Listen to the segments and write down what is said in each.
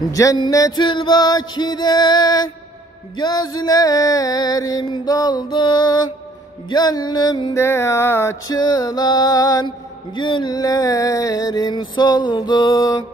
Cennetül Baki'de gözlerim doldu Gönlümde açılan güllerin soldu.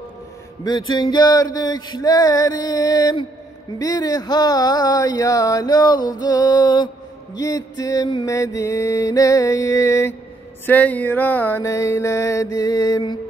Bütün gördüklerim bir hayal oldu. Gittim Medine'yi seyran eyledim.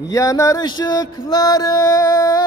Yanar ışıkları nur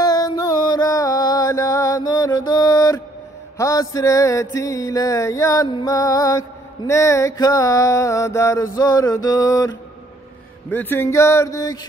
nurdur Hasret ile yanmak ne kadar zordur. Bütün gördüklerim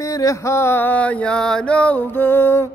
bir hayal oldu.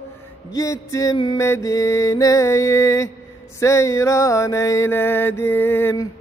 Gittim Medine'yi seyran eyledim.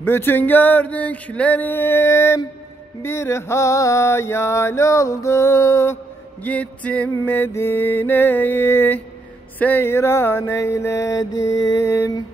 Bütün gördüklerim bir hayal oldu Gittim Medine'yi seyran eyledim